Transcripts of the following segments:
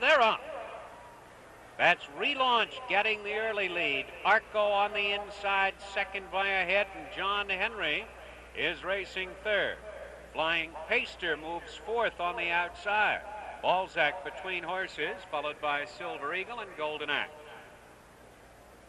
they're off. That's relaunch getting the early lead. Arco on the inside, second by a head, and John Henry is racing third. Flying Paster moves fourth on the outside. Balzac between horses, followed by Silver Eagle and Golden Act.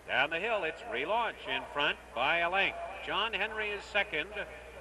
Down the hill, it's relaunch in front by a length. John Henry is second.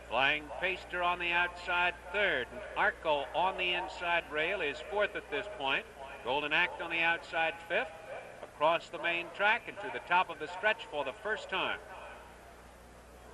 Flying Paster on the outside, third. And Arco on the inside rail is fourth at this point. Golden Act on the outside, fifth. Across the main track and to the top of the stretch for the first time.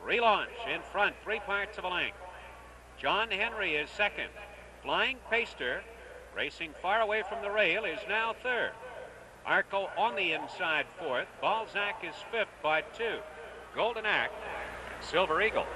Relaunch in front, three parts of a length. John Henry is second. Flying Paster, racing far away from the rail, is now third. Arco on the inside fourth. Balzac is fifth by two. Golden Act, Silver Eagle.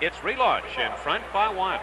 It's relaunch in front by one.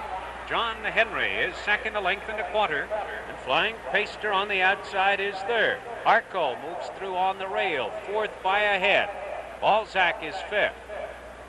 John Henry is second, a length and a quarter. And Flying Paster on the outside is third. Arco moves through on the rail, fourth by a head. Balzac is fifth.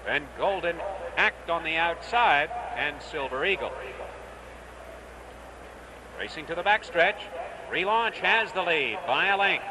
Then Golden Act on the outside and Silver Eagle. Racing to the backstretch. Relaunch has the lead by a length.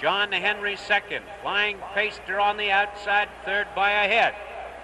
John Henry second. Flying Paster on the outside, third by a head.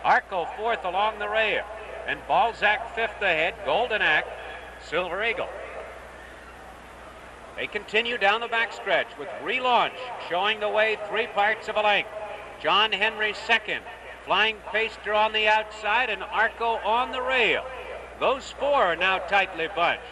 Arco fourth along the rail. And Balzac fifth ahead. Golden Act, Silver Eagle. They continue down the backstretch with relaunch showing the way three parts of a length. John Henry second. Flying Paster on the outside and Arco on the rail. Those four are now tightly bunched.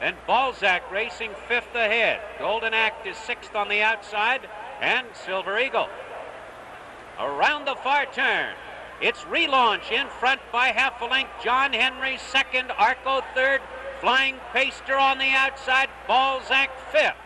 And Balzac racing fifth ahead. Golden Act is sixth on the outside, and Silver Eagle. Around the far turn, it's relaunch in front by half a length. John Henry second, Arco third, Flying Paster on the outside, Balzac fifth.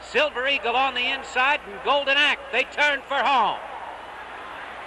Silver Eagle on the inside, and Golden Act. They turn for home.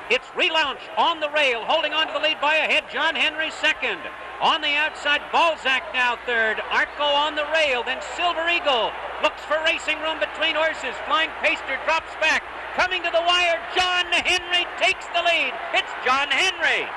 It's relaunch on the rail, holding on to the lead by a head. John Henry second. On the outside, Balzac now third. Arco on the rail. Then Silver Eagle looks for racing room between horses. Flying Paster drops back. Coming to the wire, John Henry takes the lead. It's John Henry.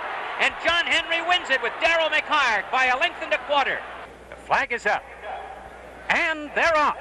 And John Henry wins it with Darrel McHargue by a length and a quarter. The flag is up. And they're off.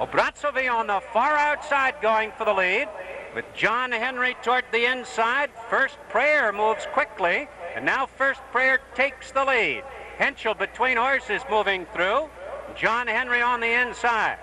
Obraztsovy on the far outside going for the lead. With John Henry toward the inside, First Prayer moves quickly, and now First Prayer takes the lead. Henschel between horses moving through. John Henry on the inside.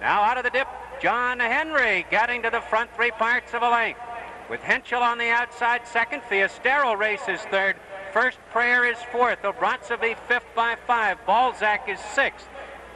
Now out of the dip, John Henry getting to the front three parts of a length. With Henschel on the outside second, Fiestero races third. First Prayer is fourth. Obraztsovy fifth by five. Balzac is sixth.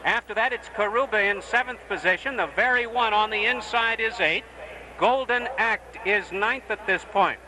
After that, it's Karuba in seventh position. The very one on the inside is eighth. Golden Act is ninth at this point.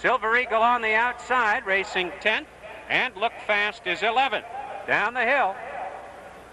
Silver Eagle on the outside, racing 10th, and Look Fast is 11th. Down the hill,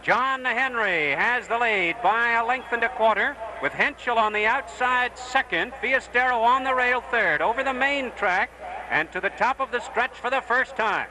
John Henry has the lead by a length and a quarter, with Henschel on the outside second, Fiestero on the rail third, over the main track, and to the top of the stretch for the first time.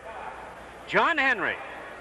John Henry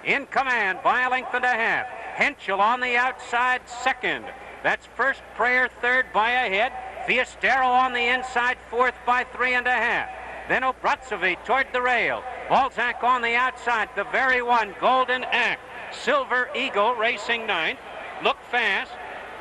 in command by a length and a half. Henschel on the outside second. That's first prayer third by a head. Fiestero on the inside, fourth by three and a half. Then Obraztsovy toward the rail. Balzac on the outside, the very one, Golden Act. Silver Eagle racing ninth. Look fast.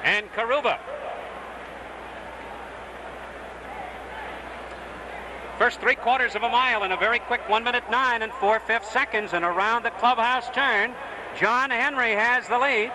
And Karuba. First three quarters of a mile in a very quick one minute nine and four fifths seconds. And around the clubhouse turn, John Henry has the lead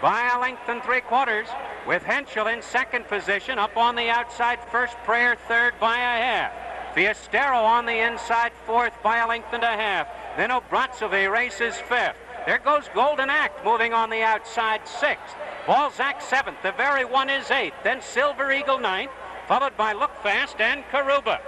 by a length and three quarters with Henschel in second position up on the outside first prayer third by a half Fiestero on the inside fourth by a length and a half then Obraztsovy races fifth there goes Golden Act moving on the outside sixth Balzac seventh the very one is eighth then Silver Eagle ninth followed by Look Fast and Karuba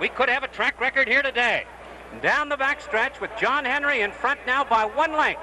we could have a track record here today down the backstretch with John Henry in front now by one length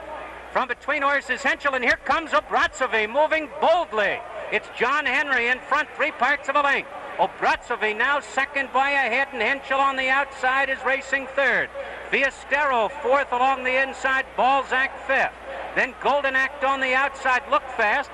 from between horses, Henschel, and here comes Obraztsovy moving boldly. It's John Henry in front, three parts of a length. Obraztsovy now second by a head, and Henschel on the outside is racing third. Fiestero fourth along the inside, Balzac fifth. Then Golden Act on the outside, look fast.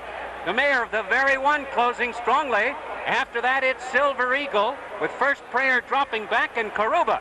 The mayor of the very one closing strongly. After that, it's Silver Eagle with First Prayer dropping back and Karuba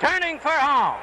turning for home.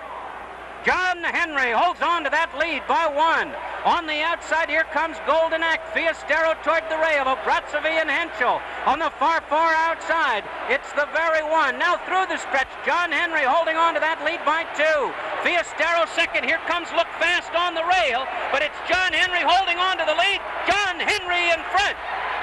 John Henry holds on to that lead by one. On the outside, here comes Golden Act. Fiestero toward the rail. Obraztsovy and Henschel on the far, far outside. It's the very one. Now through the stretch, John Henry holding on to that lead by two. Fiestero second. Here comes Look Fast on the rail, but it's John Henry holding on to the lead. John Henry in front.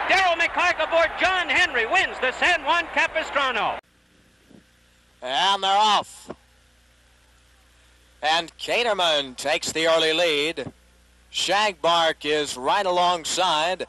Darrel McHargue aboard John Henry wins the San Juan Capistrano. And they're off. And Caterman takes the early lead. Shagbark is right alongside.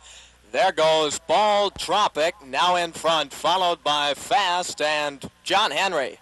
There goes Bold Tropic now in front, followed by Fast and John Henry.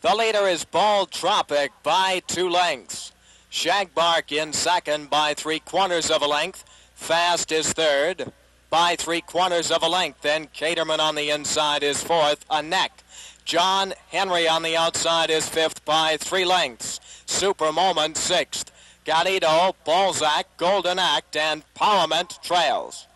The leader is Bold Tropic by two lengths. Shagbark in second by three quarters of a length. Fast is third by three quarters of a length. Then Caterman on the inside is fourth, a neck. John Henry on the outside is fifth by three lengths. Super Moment sixth. Garrido, Balzac, Golden Act, and Parliament trails.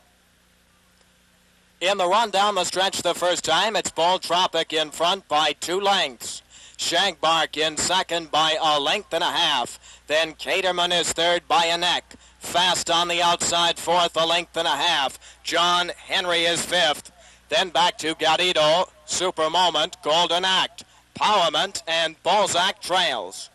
In the run down the stretch the first time, it's Bold Tropic in front by two lengths. Shagbark in second by a length and a half. Then Caterman is third by a neck. Fast on the outside, fourth, a length and a half. John Henry is fifth. Then back to Garrido, Super Moment, Golden Act, Powerment, and Balzac Trails.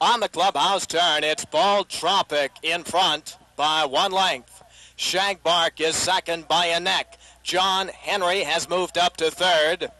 On the clubhouse turn, it's Bold Tropic in front by one length. Shagbark is second by a neck. John Henry has moved up to third.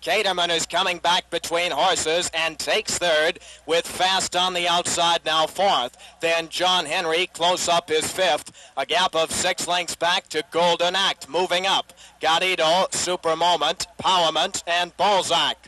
Caterman is coming back between horses and takes third with Fast on the outside now fourth. Then John Henry close up is fifth. A gap of six lengths back to Golden Act moving up. Garrido, Super Moment, Powerment, and Balzac.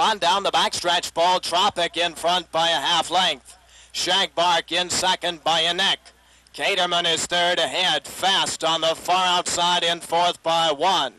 On down the backstretch, Bold Tropic in front by a half length. Shagbark in second by a neck. Caterman is third ahead, fast on the far outside in fourth by one.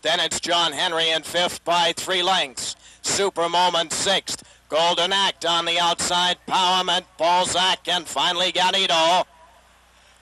Then it's John Henry in fifth by three lengths. Super Moment sixth. Golden Act on the outside. Powerment, Balzac, and finally Garrido.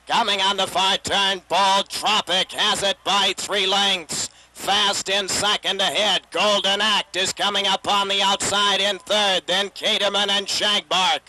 Coming on the far turn, Bold Tropic has it by three lengths. Fast in second ahead. Golden Act is coming up on the outside in third. Then Caterman and Shagbark.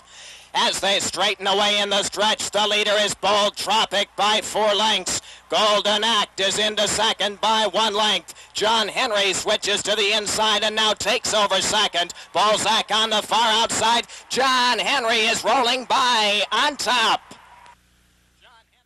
As they straighten away in the stretch, the leader is Bold Tropic by four lengths. Golden Act is into second by one length. John Henry switches to the inside and now takes over second. Balzac on the far outside. John Henry is rolling by on top.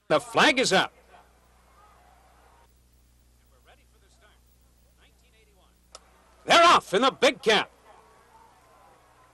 The flag is up. They're off in the big cap.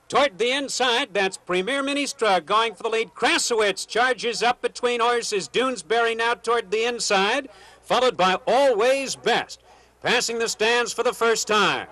Toward the inside, that's Premier Ministra going for the lead. Krasowitz charges up between horses. Doonesbury now toward the inside, followed by Always Best, passing the stands for the first time.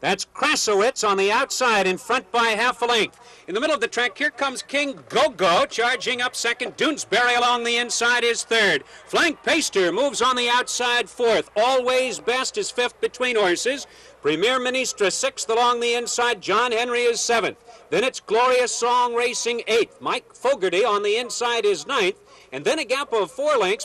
That's Krasowitz on the outside in front by half a length. In the middle of the track, here comes King Gogo charging up second. Doonesbury along the inside is third. Flying Paster moves on the outside fourth. Always Best is fifth between horses. Premier Ministra sixth along the inside. John Henry is seventh. Then it's Glorious Song Racing eighth. Mike Fogarty on the inside is ninth. And then a gap of four lengths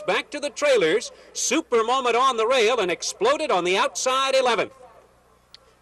back to the trailers. Super Moment on the rail and exploded on the outside 11th.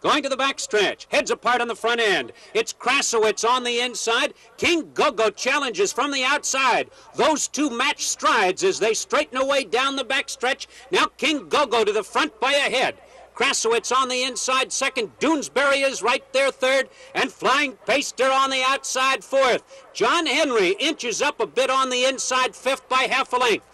Going to the backstretch, heads apart on the front end. It's Krasowitz on the inside. King Gogo challenges from the outside. Those two match strides as they straighten away down the backstretch. Now King Gogo to the front by a head. Krasowitz on the inside second. Doonesbury is right there third. And Flying Paster on the outside fourth. John Henry inches up a bit on the inside fifth by half a length.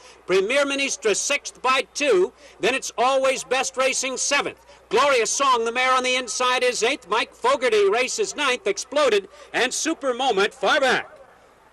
Premier Ministra sixth by two. Then it's Always Best Racing seventh. Glorious Song, the mare on the inside is eighth. Mike Fogarty races ninth, exploded, and Super Moment far back.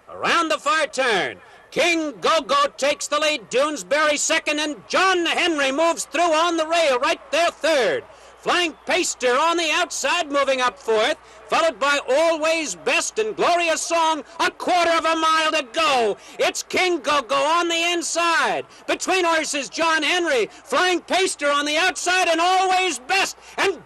Around the far turn, King Gogo takes the lead, Doonesbury second, and John Henry moves through on the rail right there third. Flying Paster on the outside, moving up fourth, followed by Always Best and Glorious Song. A quarter of a mile to go. It's King Gogo on the inside. Between horses, John Henry. Flying Paster on the outside and Always Best. And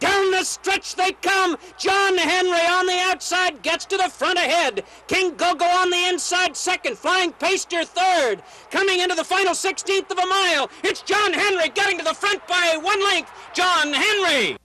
down the stretch they come. John Henry on the outside gets to the front ahead. King Gogo on the inside second. Flying Paster third. Coming into the final 16th of a mile. It's John Henry getting to the front by one length. John Henry.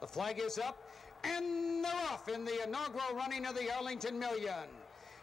The flag is up, and they're off in the inaugural running of the Arlington Million.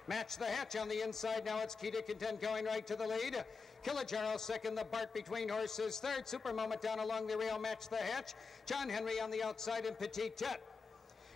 Match the hatch on the inside. Now it's Key to Content going right to the lead. Kilimanjaro second, the Bart between horses third. Super Moment down along the rail. Match the hatch. John Henry on the outside and Petit Tete.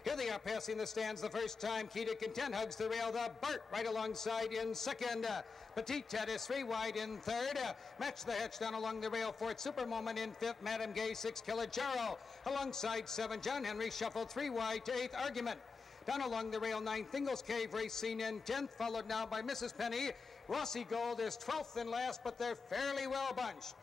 Here they are passing the stands the first time. Key to Content hugs the rail. The Bart right alongside in second. Uh, Petite Tete is three wide in third. Uh, match the hatch down along the rail. Fourth Super Moment in fifth. Madam Gay six. Kilimanjaro alongside seven. John Henry shuffled three wide to eighth. Argument. Down along the rail, nine Thingles Cave race seen in 10th, followed now by Mrs. Penny. Rossi Gold is 12th and last, but they're fairly well bunched.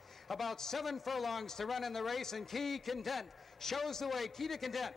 About seven furlongs to run in the race, and Key Content shows the way. Key to Content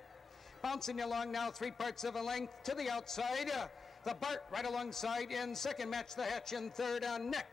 bouncing along now three parts of a length to the outside. Uh, the Bart right alongside in second, match the hatch in third on neck.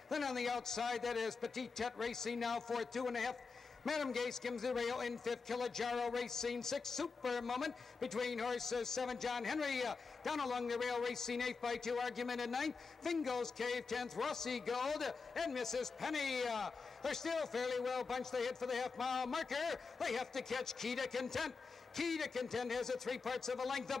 Then on the outside, that is Petite Tete Racing now for two and a half Madam Gay skims the rail in fifth. Kilimanjaro Racing six. Super moment between horses seven. John Henry uh, down along the rail scene eighth by two. Argument in ninth. Fingal's Cave tenth. Rossi Gold and Mrs. Penny. Uh, they're still fairly well bunched. They hit for the half mile marker. They have to catch Key to Content. Key to Content has it three parts of a length. The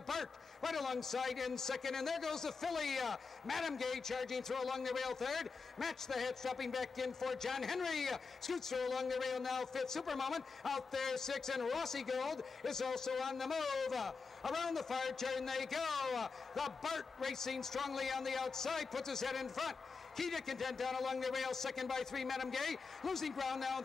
Bart right alongside in second. And there goes the filly. Uh, Madam Gay charging through along the rail third. Match the head dropping back in for John Henry. Uh, scoots through along the rail now fifth. Super Moment out there six. And Rossi Gold is also on the move. Uh, around the fire turn they go. Uh, the Bart racing strongly on the outside puts his head in front. To Content down along the rail, second by three, Madam Gay. Losing ground now in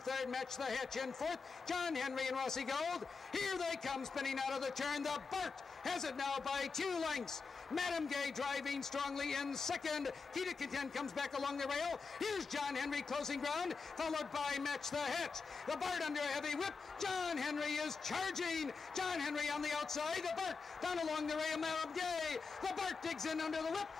third, match the hatch in fourth. John Henry and Rossi Gold. Here they come, spinning out of the turn. The Bart has it now by two lengths. Madam Gay driving strongly in second. To Content comes back along the rail. Here's John Henry closing ground, followed by Match the Hatch. The Bart under a heavy whip. John Henry is charging. John Henry on the outside. The Bart down along the rail. Madam Gay. The Bart digs in under the whip.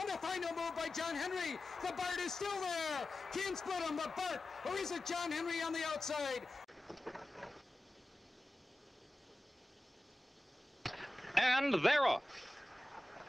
And the final move by John Henry. The Bart is still there. Can't split him. The Bart. Or is it John Henry on the outside? And they're off.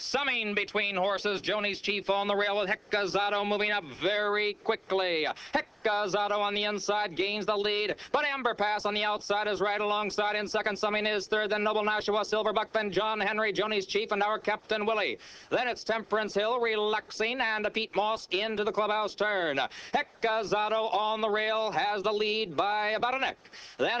Summing between horses. Joni's Chief on the rail with Hechizado moving up very quickly. Hechizado on the inside gains the lead, but Amber Pass on the outside is right alongside in second. Summing is third, then Noble Nashua, Silverbuck, then John Henry, Joni's Chief, and our Captain Willie. Then it's Temperence Hill relaxing and Peat Moss into the clubhouse turn. Hechizado on the rail has the lead by about a neck. Then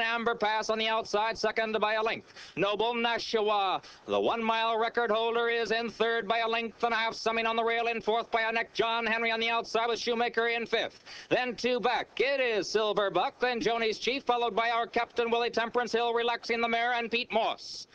Amber Pass on the outside, second by a length. Noble Nashua, the one mile record holder, is in third by a length and a half. Summing on the rail in fourth by a neck. John Henry on the outside with Shoemaker in fifth. Then two back. It is Silver Buck, then Joni's Chief, followed by our Captain Willie Temperence Hill relaxing the mare and Peat Moss.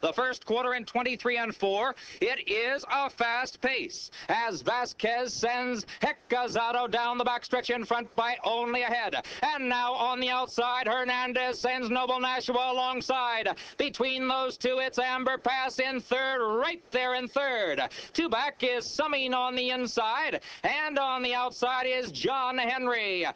The first quarter in 23 and 4. It is a fast pace as Vasquez sends Hechizado down the backstretch in front by only a head. And now on the outside, Hernandez sends Noble Nashua alongside. Between those two, it's Amber Pass in third, right there in third. Two back is Summing on the inside, and on the outside is John Henry.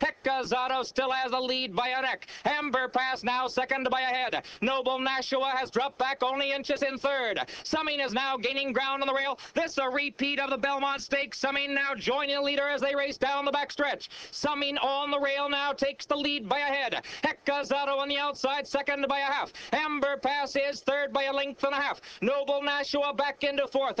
Hechizado still has the lead by a neck. Amber Pass now second by a head. Noble Nashua has dropped back only inches in third. Summing is now gaining ground on the rail. This a repeat of the Belmont Stakes. Summing now joining the leader as they race down the backstretch. Summing on the rail now takes the lead by a head. Hechizado on the outside, second by a half. Amber Pass is third by a length and a half. Noble Nashua back into fourth.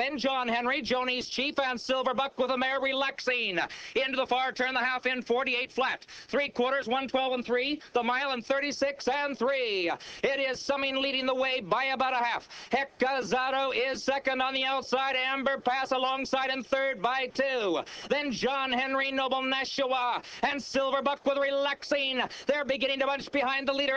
And John Henry, Joni's Chief, and Silverbuck with a mare relaxing. Into the far turn, the half in 48 flat. Three quarters, 112 and three. The mile in 36 and three. It is Summing leading the way by about a half. Hechizado is second on the outside. Amber Pass alongside in third by two. Then John Henry, Noble Nashua, and Silverbuck with relaxing. They're beginning to bunch behind the leader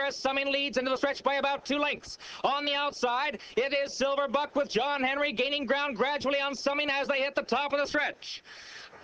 as Summing leads into the stretch by about two lengths. On the outside, it is Silverbuck with John Henry gaining ground gradually on Summing as they hit the top of the stretch.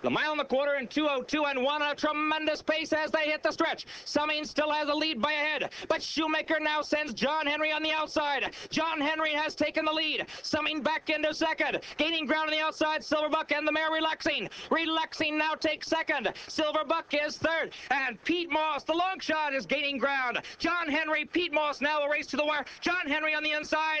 The mile and a quarter in 202 and one, a tremendous pace as they hit the stretch. Summing still has a lead by a head, but Shoemaker now sends John Henry on the outside. John Henry has taken the lead. Summing back into second, gaining ground on the outside. Silverbuck and the mare relaxing. Relaxing now takes second. Silverbuck is third, and Peat Moss, the long shot, is gaining ground. John Henry, Peat Moss now a race to the wire. John Henry on the inside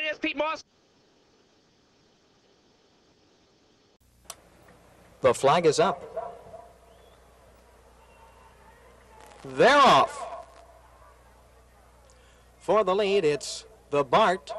is Peat Moss. The flag is up. They're off. For the lead, it's the Bart.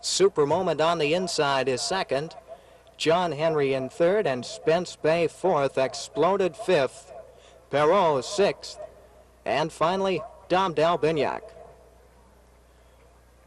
Super Moment on the inside is second. John Henry in third and Spence Bay fourth, Exploded fifth, Perrault sixth, and finally Dom d'Albignac.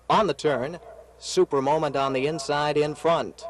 On the turn, Super Moment on the inside in front.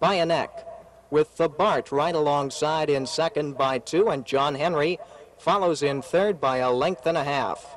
By a neck, with the Bart right alongside in second by two, and John Henry follows in third by a length and a half.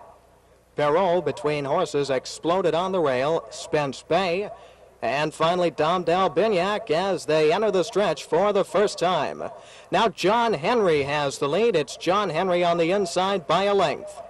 Perrault between horses exploded on the rail, Spence Bay, and finally Dom d'Albignac as they enter the stretch for the first time. Now John Henry has the lead. It's John Henry on the inside by a length.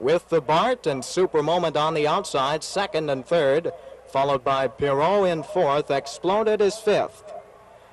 With the Bart and Super Moment on the outside, second and third, followed by Perrault in fourth, Exploded is fifth.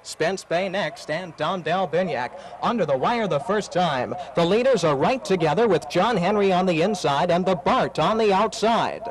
Spence Bay next, and Dom d'Albignac under the wire the first time. The leaders are right together with John Henry on the inside and the Bart on the outside.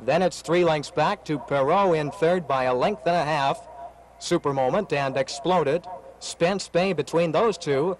Then it's three lengths back to Perrault in third by a length and a half. Super Moment and Exploded. Spence Bay between those two.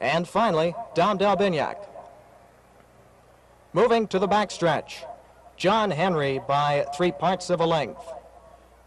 And finally, Dom d'Albignac. Moving to the backstretch. John Henry by three parts of a length.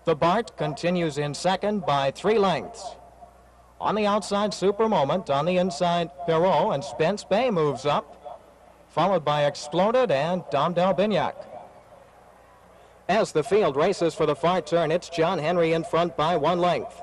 The Bart continues in second by three lengths. On the outside, Super Moment. On the inside, Perrault and Spence Bay moves up, followed by Exploded and Dom d'Albignac. As the field races for the far turn, it's John Henry in front by one length.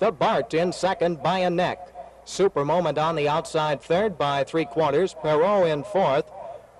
The Bart in second by a neck. Super Moment on the outside third by three quarters. Perrault in fourth,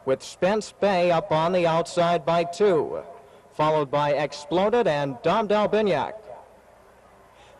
with Spence Bay up on the outside by two followed by Exploded and Dom d'Albignac.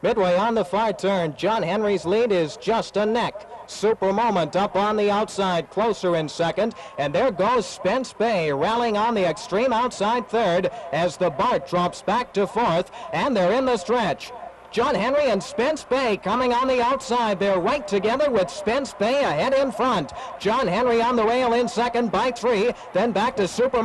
Midway on the far turn, John Henry's lead is just a neck. Super Moment up on the outside, closer in second. And there goes Spence Bay rallying on the extreme outside third as the Bart drops back to fourth. And they're in the stretch. John Henry and Spence Bay coming on the outside. They're right together with Spence Bay ahead in front. John Henry on the rail in second by three. Then back to Super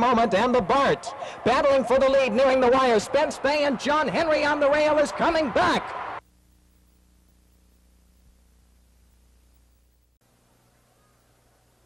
Moment and the Bart. Battling for the lead, nearing the wire. Spence Bay and John Henry on the rail is coming back.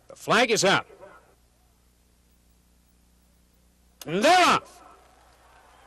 The flag is up. And they're off.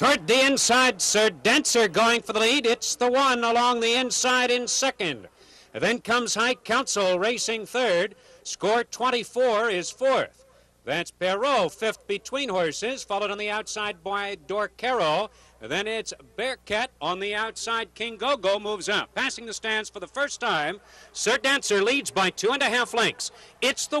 Toward the inside, Sir Dancer going for the lead. It's the one along the inside in second. Then comes High Council racing third. Score 24 is fourth. That's Perrault, fifth between horses, followed on the outside by Dorcaro. Then it's Bearcat on the outside. King Gogo moves up. Passing the stands for the first time, Sir Dancer leads by two and a half lengths. It's the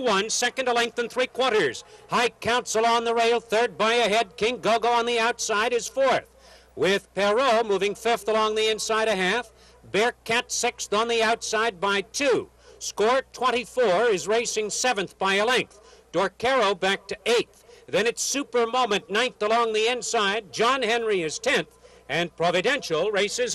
one, second a length and three quarters. High Council on the rail, third by a head. King Gogo on the outside is fourth. With Perrault moving fifth along the inside a half. Bearcat sixth on the outside by two. Score 24 is racing seventh by a length. Dorcaro back to eighth. Then it's Super Moment, ninth along the inside. John Henry is 10th. And Providential races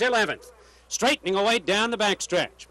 11th. Straightening away down the backstretch.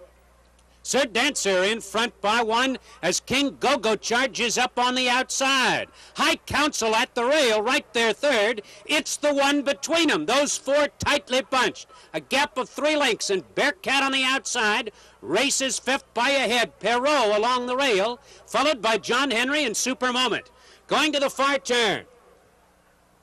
Sir Dancer in front by one as King Gogo charges up on the outside. High Council at the rail, right there third. It's the one between them. Those four tightly bunched. A gap of three lengths and Bearcat on the outside. Races fifth by a head. Perrault along the rail, followed by John Henry and Super Moment. Going to the far turn.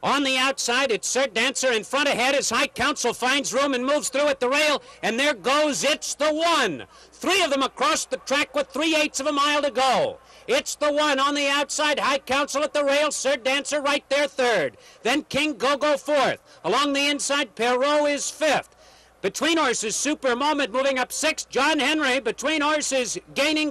On the outside, it's Sir Dancer in front ahead as High Council finds room and moves through at the rail. And there goes It's the One. Three of them across the track with three-eighths of a mile to go. It's the one on the outside. High Council at the rail. Sir Dancer right there third. Then King Gogo fourth. Along the inside, Perrault is fifth. Between horses, Super Moment moving up sixth. John Henry between horses gaining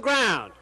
ground.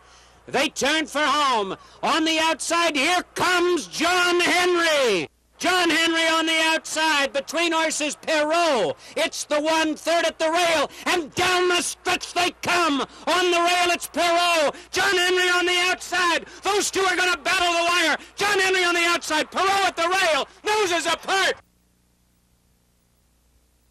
They turn for home. On the outside, here comes John Henry. John Henry on the outside, between horses, Perrault. It's the one third at the rail, and down the stretch they come. On the rail, it's Perrault. John Henry on the outside. Those two are going to battle the wire. John Henry on the outside, Perrault at the rail, noses apart.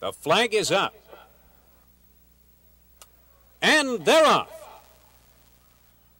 The flag is up. And they're off.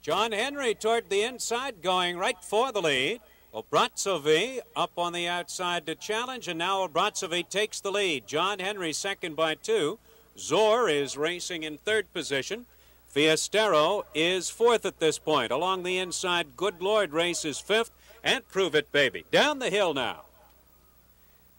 John Henry toward the inside, going right for the lead. Obraztsovy up on the outside to challenge, and now Obraztsovy takes the lead. John Henry second by two. Zor is racing in third position. Fiestero is fourth at this point. Along the inside, Good Lord races fifth, and Prove It Baby. Down the hill now.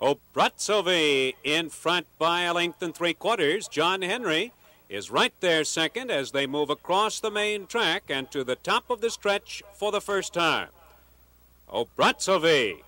Obraztsovy in front by a length and three quarters. John Henry is right there second as they move across the main track and to the top of the stretch for the first time. Obraztsovy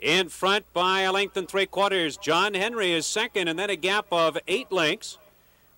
in front by a length and three quarters. John Henry is second, and then a gap of eight lengths.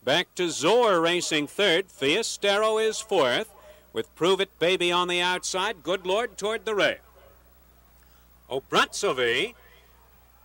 Back to Zor racing third. Fiestero is fourth, with Prove It Baby on the outside. Good Lord toward the rail. Obraztsovy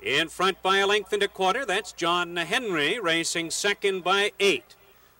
in front by a length and a quarter. That's John Henry racing second by eight.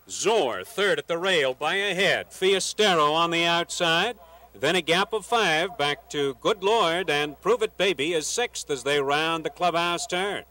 Zor third at the rail by a head. Fiestero on the outside. Then a gap of five back to Good Lord and Prove It Baby is sixth as they round the clubhouse turn.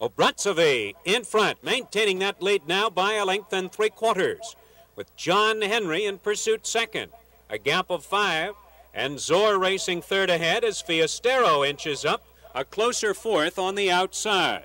Obraztsovy in front, maintaining that lead now by a length and three quarters, with John Henry in pursuit second. A gap of five, and Zor racing third ahead as Fiestero inches up, a closer fourth on the outside.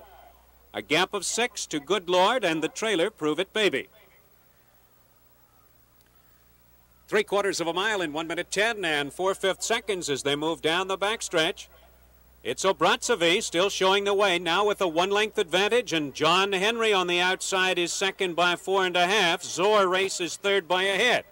A gap of six to Good Lord and the trailer Prove It Baby. Three quarters of a mile in one minute ten and four fifth seconds as they move down the backstretch. It's Obraztsovy still showing the way now with a one length advantage, and John Henry on the outside is second by four and a half. Zor races third by a head.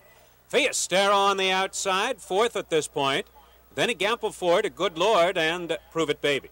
Fiestero on the outside, fourth at this point. Then a of four to Good Lord and Prove It Baby.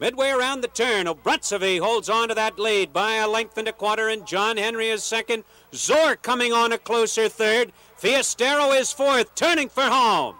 Midway around the turn, Obraztsovy holds on to that lead by a length and a quarter, and John Henry is second. Zor coming on a closer third. Fiestero is fourth, turning for home.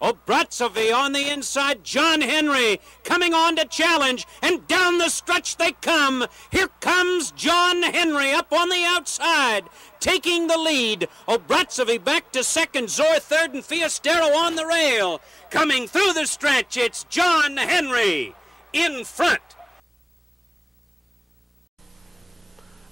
Oh, Obraztsovy on the inside, John Henry coming on to challenge, and down the stretch they come. Here comes John Henry up on the outside, taking the lead. Oh, Obraztsovy back to second, Zor third, and Fiestero on the rail. Coming through the stretch, it's John Henry in front.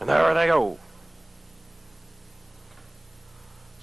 And there they go.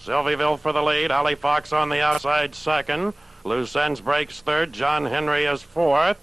Silveyville for the lead. Holly Fox on the outside second. Ends breaks third. John Henry is fourth.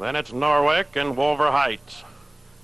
Then it's Norwick and Wolver Heights.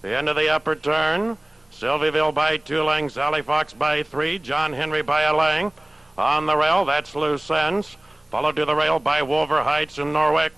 The end of the upper turn. Silveyville by two lengths. Holly Fox by three. John Henry by a length. On the rail, that's Ends. Followed to the rail by Wolver Heights and Norwick.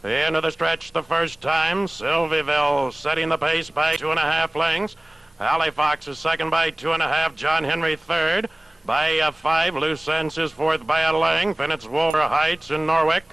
The end of the stretch the first time. Silveyville setting the pace by two and a half lengths. Halifax is second by two and a half. John Henry third by a five. Ends is fourth by a length, and it's Wolver Heights in Norwick.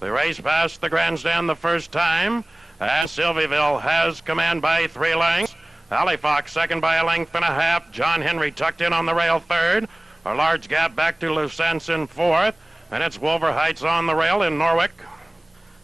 The race passed the grandstand the first time, and Silveyville has command by three lengths. Halifax second by a length and a half. John Henry tucked in on the rail third. A large gap back to Ends in fourth, and it's Wolver Heights on the rail in Norwick.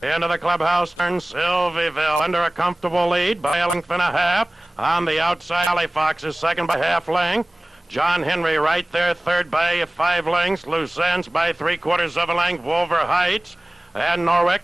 Into the clubhouse turns Silveyville under a comfortable lead by a length and a half. On the outside, Halifax is second by half length. John Henry right there, third by five lengths. Ends by three quarters of a length. Wolver Heights and Norwick.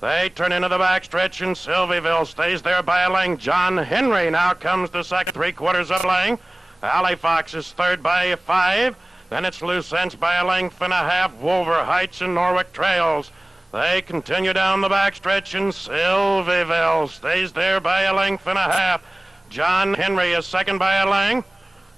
They turn into the backstretch, and Silveyville stays there by a length. John Henry now comes to second, three quarters of a length. Alley Fox is third by five. Then it's Ends by a length and a half. Wolver Heights and Norwick trails. They continue down the backstretch, and Silveyville stays there by a length and a half. John Henry is second by a length.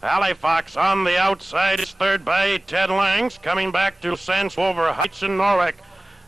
Halifax on the outside is third by 10 lengths, coming back to Sense over Heights and Norwick.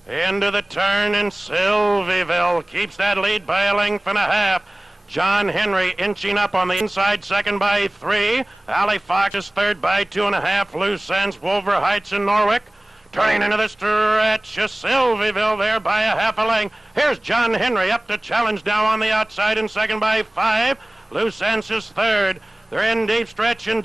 Into the turn, and Silveyville keeps that lead by a length and a half. John Henry inching up on the inside, second by three. Halifax is third by two and a half. Loose Ends, Wolver Heights and Norwick. Turning into the stretch, Silveyville there by a half a length. Here's John Henry up to challenge now on the outside and second by five. Loose Ends is third. They're in deep stretch, and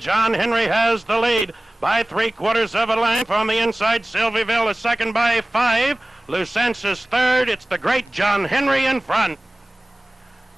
John Henry has the lead by three quarters of a length. On the inside, Silveyville is second by five. Ends is third. It's the great John Henry in front.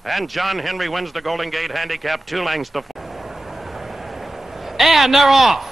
And John Henry wins the Golden Gate Handicap two lengths to four. And they're off.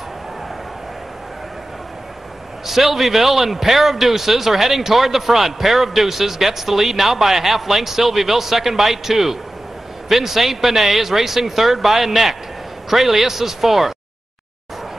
Silveyville and Pair of Deuces are heading toward the front. Pair of Deuces gets the lead now by a half length. Silveyville second by two. Vincent Benet is racing third by a neck. Cralius is fourth.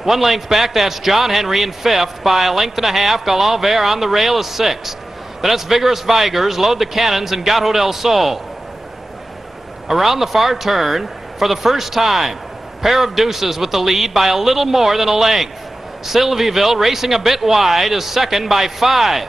One length back, that's John Henry in fifth by a length and a half. Galant Vert on the rail is sixth. Then it's Vigorous Vigors, Load the Cannons, and Gato del Sol. Around the far turn, for the first time, pair of deuces with the lead by a little more than a length. Silveyville racing a bit wide is second by five.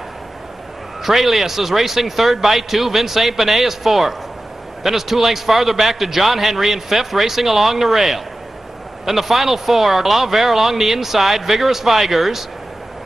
Cralius is racing third by two. Vincent Benet is fourth. Then it's two lengths farther back to John Henry in fifth, racing along the rail. Then the final four are L'Envers along the inside, Vigorous Vigors,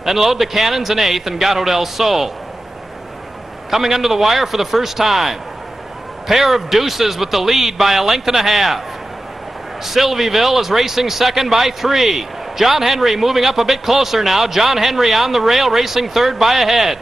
then Load the Cannons in eighth, and Gato del Sol. Coming under the wire for the first time. Pair of deuces with the lead by a length and a half. Silveyville is racing second by three. John Henry moving up a bit closer now. John Henry on the rail racing third by a head.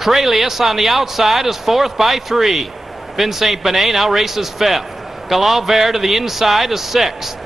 Cralius on the outside is fourth by three. Vincent Benet now races fifth. Galant to the inside is sixth.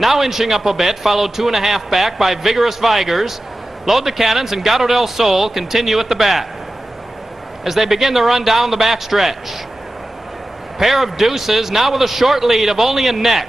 Now inching up a bit, followed two and a half back by Vigorous Vigors. Load the Cannons and Gato del Sol continue at the back. As they begin to run down the backstretch. Pair of deuces now with a short lead of only a neck.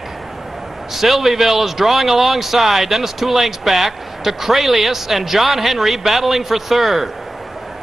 Silveyville is drawing alongside. Then it's two lengths back to Cralius and John Henry battling for third.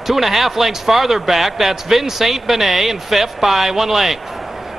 Two and a half lengths farther back, that's Vincent Benet in fifth by one length.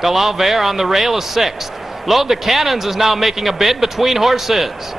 Galant Vert on the rail is sixth. Load the Cannons is now making a bid between horses.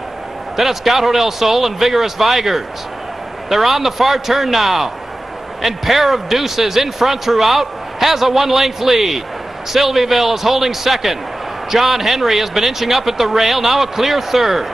Then it's Gato del Sol and Vigorous Vigors. They're on the far turn now. And pair of deuces in front throughout has a one length lead. Silveyville is holding second. John Henry has been inching up at the rail, now a clear third.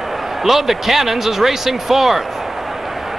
Load the Cannons is racing fourth.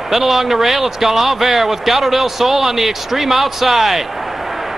Then along the rail, it's Galant Vert with Gato del Sol on the extreme outside.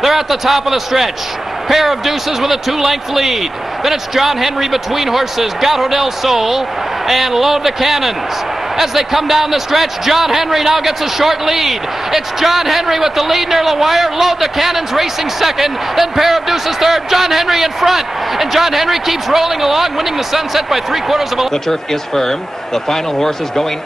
They're at the top of the stretch. Pair of deuces with a two length lead. Then it's John Henry between horses, Gato del Sol, and Load the Cannons. As they come down the stretch, John Henry now gets a short lead. It's John Henry with the lead near the wire. Load the Cannons racing second. Then pair of deuces third. John Henry in front. And John Henry keeps rolling along, winning the sunset by three quarters of a. The turf is firm. The final horses going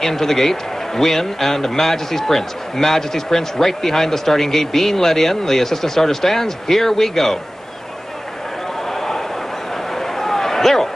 into the gate. Win and Majesty's Prince. Majesty's Prince right behind the starting gate, being led in. The assistant starter stands. Here we go. Zero.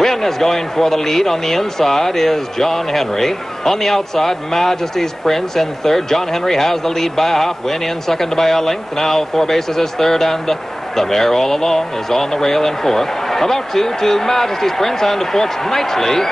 Win is going for the lead. On the inside is John Henry. On the outside, Majesty's Prince in third. John Henry has the lead by a half. Win in second by a length. Now four bases is third, and the mare all along is on the rail in fourth. About two to Majesty's Prince, and Fort Knightley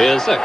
is sixth.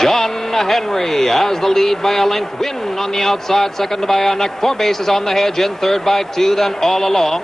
John Henry has the lead by a length. Win on the outside, second by a neck. Four bases on the hedge, in third by two. Then all along,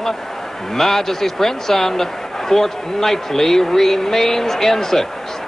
Majesty's Prince and Fort Knightley remains in sixth.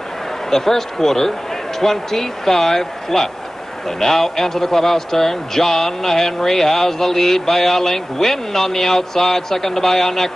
The first quarter, 25 flat. They now enter the clubhouse turn. John Henry has the lead by a length. Win on the outside, second by a neck.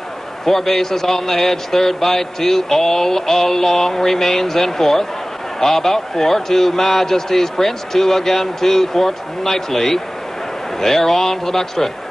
Four bases on the hedge, third by two. All along remains in fourth. About four to Majesty's Prince, two again to Fort Knightley. They're on to the backstretch.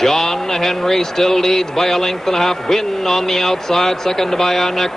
John Henry still leads by a length and a half. Win on the outside, second by a neck.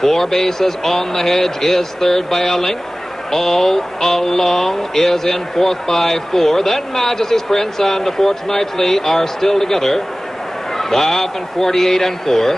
Four bases on the hedge is third by a length. All along is in fourth by four. Then Majesty's Prince and Fort Knightley are still together. The half and 48 and four.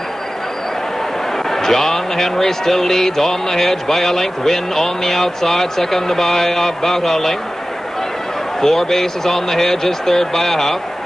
John Henry still leads on the hedge by a length. Win on the outside, second by about a length. Four bases on the hedge is third by a half.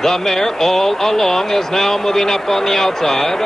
The mare all along is now moving up on the outside.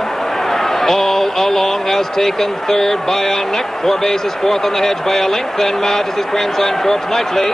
All along has taken third by a neck. Four bases fourth on the hedge by a length. Then Majesty's and Fort Knightley.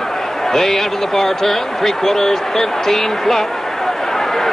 They enter the far turn. Three quarters, 13 flat.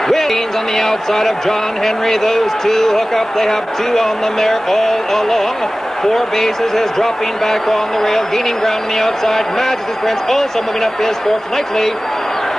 Wins on the outside of John Henry. Those two hook up. They have two on the mare all along. Four bases is dropping back on the rail, gaining ground on the outside. Majesty's Prince also moving up his fourth Knightley.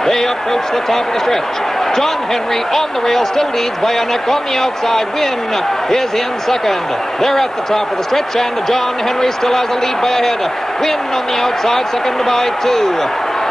They approach the top of the stretch. John Henry on the rail still leads by a neck on the outside. Win is in second. They're at the top of the stretch, and John Henry still has the lead by a head. Win on the outside, second by two.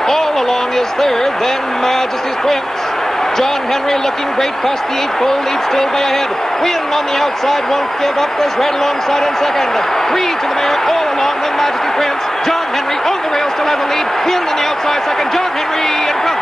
All along is third, then Majesty's Prince. John Henry looking great past the eight pole, lead still by a head. Win on the outside, won't give up, is right alongside in second. Three to the mare all along, then Majesty Prince. John Henry on the rail still has the lead. Win on the outside, second. John Henry in front.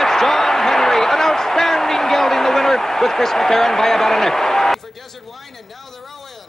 It's John Henry, an outstanding gelding, the winner with Chris McCarron by about a neck. For Desert Wine, and now they're all in.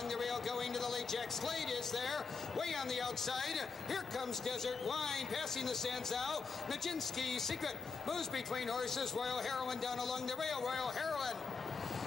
along the rail going to the lead. Jack Slade is there, way on the outside. Here comes Desert Wine, passing the Sanzao. Nijinsky Secret moves between horses. Royal Heroine down along the rail. Royal Heroine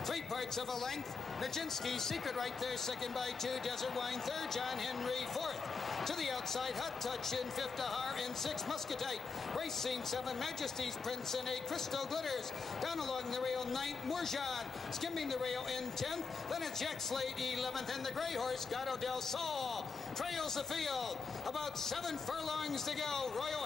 three parts of a length. Nijinsky, secret right there, second by two. Desert Wine, third. John Henry, fourth. To the outside, Hot Touch in fifth, Ahar in six, Muscatite. Racing seven, Majesty's Prince in eight, Crystal Glitters. Down along the rail, ninth, Mourjan. Skimming the rail in tenth. Then it's Jack Slade, eleventh, and the gray horse, Gato del Sol. Trails the field. About seven furlongs to go. Royal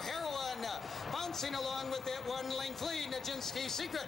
Heroine bouncing along with that one length lead. Nijinsky Secret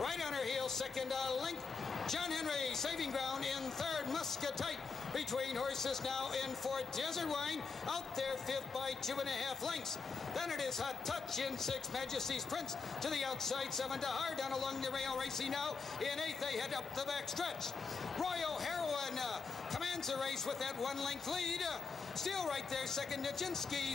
Right on her heels, second uh, length. John Henry saving ground in third. Muscatite between horses now in fourth. Desert Wine out there fifth by two and a half lengths. Then it is Hot Touch in six. Majesty's Prince to the outside. Seven to hard down along the rail racing now. In eighth, they head up the back stretch. Royal Heroine uh, commands the race with that one length lead. Uh, still right there, second. Nijinsky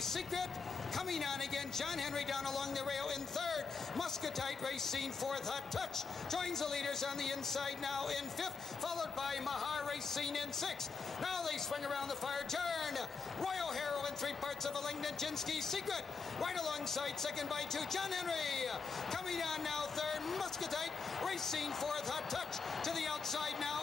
Secret coming on again. John Henry down along the rail in third. Muscatite racing fourth. Hot Touch joins the leaders on the inside now in fifth, followed by Mahar racing in sixth. Now they swing around the far turn. Royal Heroine, three parts of a length, Nijinsky Secret. Right alongside second by two. John Henry coming on now third. Muscatite racing fourth. Hot Touch to the outside now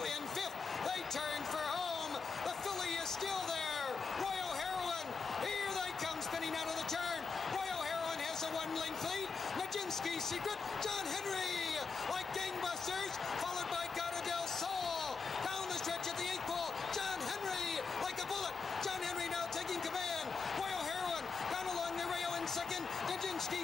in fifth. They turn for home. The filly is still there. Royal Heroine, here they come spinning out of the turn. Royal Heroine has a one length lead. Nijinsky Secret. John Henry like gangbusters, followed by Gato del Sol. Down the stretch at the eighth pole. John Henry like a bullet. John Henry now taking command. Royal Heroine down along the rail in second.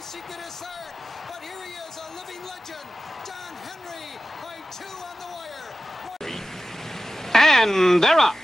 Secret is third. But here he is, a living legend. John Henry by two on the wire. And they're up.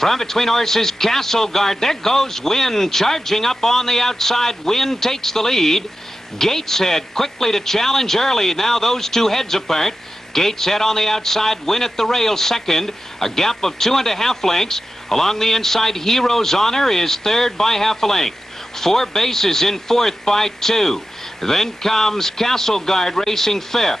From between horses, Castle Guard. There goes Win charging up on the outside. Win takes the lead. Gateshead quickly to challenge early. Now those two heads apart. Gateshead on the outside, Win at the rail second. A gap of two and a half lengths. Along the inside, Hero's Honor is third by half a length. Four bases in fourth by two. Then comes Castle Guard racing fifth.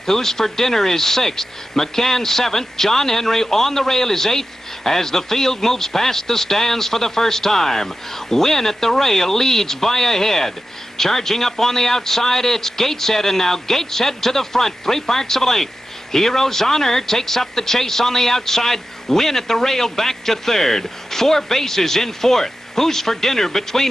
Who's for dinner is sixth. McCann seventh. John Henry on the rail is eighth as the field moves past the stands for the first time. Win at the rail leads by a head. Charging up on the outside, it's Gateshead, and now Gateshead to the front, three parts of a length. Hero's Honor takes up the chase on the outside. Win at the rail back to third. Four bases in fourth. Who's for dinner between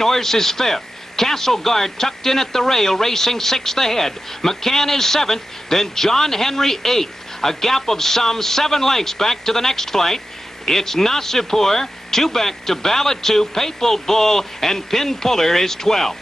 horses fifth? Castle Guard tucked in at the rail, racing sixth ahead. McCann is seventh, then John Henry eighth. A gap of some seven lengths back to the next flight. It's Nasipur, two back to Ballad 2, Papal Bull, and Pin Puller is 12.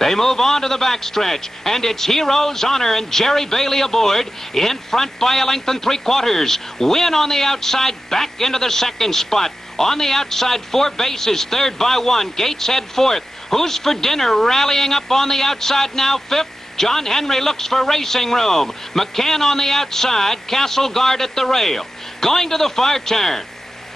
They move on to the backstretch, and it's Hero's Honor and Jerry Bailey aboard, in front by a length and three quarters. Win on the outside, back into the second spot. On the outside, four bases, third by one. Gateshead fourth. Who's for dinner rallying up on the outside now, fifth? John Henry looks for racing room. McCann on the outside, Castle Guard at the rail. Going to the far turn.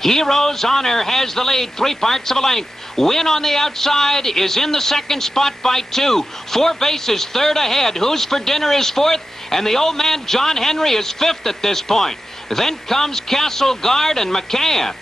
Hero's Honor has the lead, three parts of a length. Win on the outside is in the second spot by two. Four bases, third ahead. Who's for dinner is fourth, and the old man John Henry is fifth at this point. Then comes Castle Guard and McCann.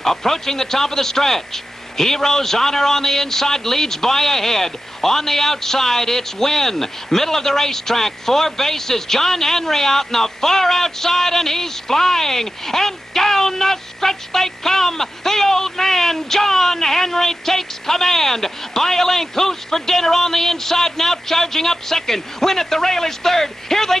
Approaching the top of the stretch. Hero's Honor on the inside leads by a head. On the outside, it's Win. Middle of the racetrack, four bases. John Henry out in the far outside, and he's flying. And down the stretch they come. The old man, John Henry, takes command. By a length, who's for dinner on the inside now charging up second. Win at the rail is third. Here they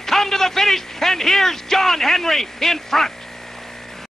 come to the finish, and here's John Henry in front.